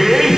Hey!